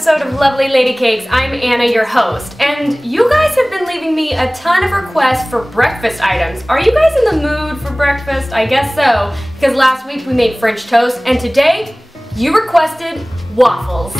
lovely lady cakes. I'm Anna, your host, and you guys have been leaving me a ton of requests for breakfast items. Are you guys in the mood for breakfast? I guess so, because last week we made French toast, and today you requested waffles.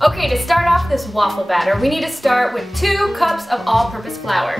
Okay, to start off this waffle batter, we need to start with two cups of all-purpose flour.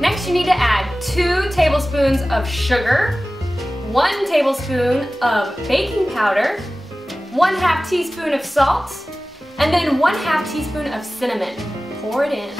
Next, you need to add two tablespoons of sugar, one tablespoon of baking powder, one half teaspoon of salt, and then one half teaspoon of cinnamon. Pour it in.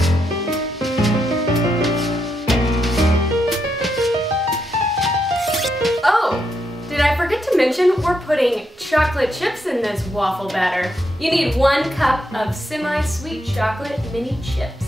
Oh, did I forget to mention we're putting chocolate chips in this waffle batter. You need one cup of semi-sweet chocolate mini chips.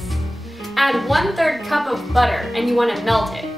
Add one third cup of butter and you want to melt it.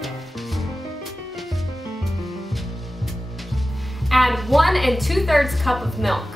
Add one and two thirds cup of milk.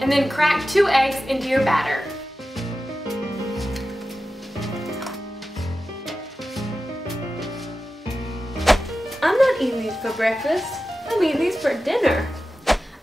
And then crack two eggs into your batter. I'm not eating these for breakfast. I'm eating these for dinner.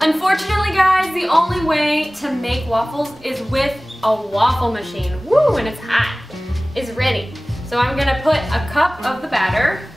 Unfortunately, guys, the only way to make waffles is with a waffle machine. Woo, and it's hot. It's ready. So I'm gonna put a cup of the batter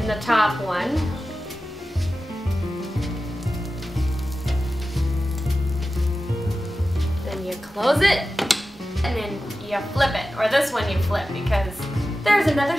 in the top one. Then you close it, and then you flip it. Or this one you flip because there's another.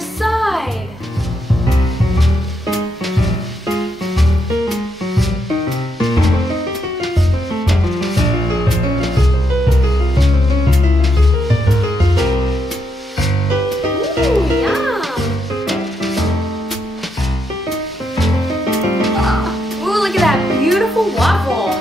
Waffle.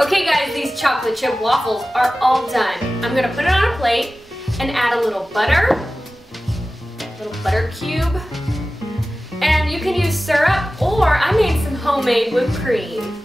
Okay guys, these chocolate chip waffles are all done. I'm gonna put it on a plate and add a little butter, a little butter cube, and you can use syrup or I made some homemade whipped cream.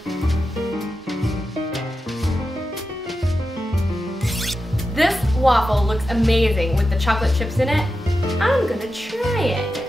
This waffle looks amazing with the chocolate chips in it. I'm gonna try it.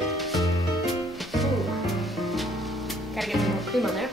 Get some cream on there.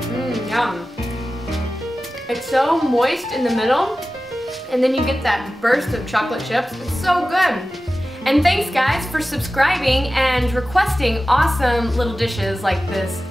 Mmm, yum. It's so moist in the middle, and then you get that burst of chocolate chips. It's so good. And thanks guys for subscribing and requesting awesome little dishes like this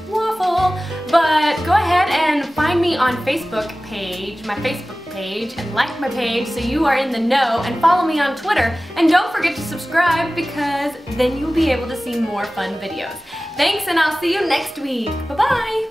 waffle. But go ahead and find me on Facebook page, my Facebook page, and like my page so you are in the know and follow me on Twitter. And don't forget to subscribe because then you'll be able to see more fun videos. Thanks and I'll see you next week. Bye-bye.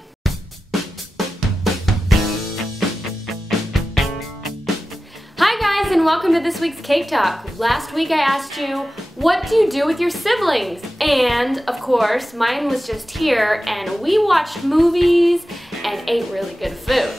Hi guys and welcome to this week's Cake Talk. Last week I asked you, what do you do with your siblings? And of course, mine was just here and we watched movies and ate really good food.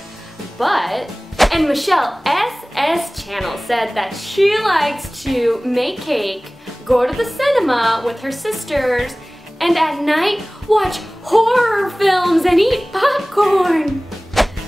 But, and Michelle SS Channel said that she likes to make cake, go to the cinema with her sisters, and at night watch horror films and eat popcorn.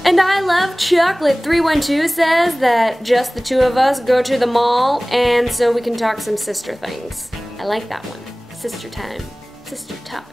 And I Love Chocolate 312 says that just the two of us go to the mall and so we can talk some sister things. I like that one. Sister time. Sister talk.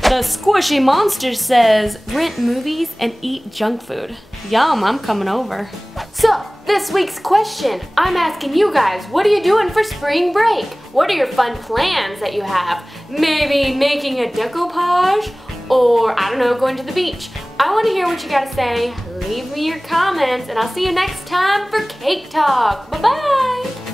The Squishy Monster says rent movies and eat junk food. Yum, I'm coming over. So, this week's question, I'm asking you guys, what are you doing for spring break? What are your fun plans that you have? Maybe making a decoupage? Or, I don't know, going to the beach? I want to hear what you got to say. Leave me your comments, and I'll see you next time for Cake Talk. Bye-bye!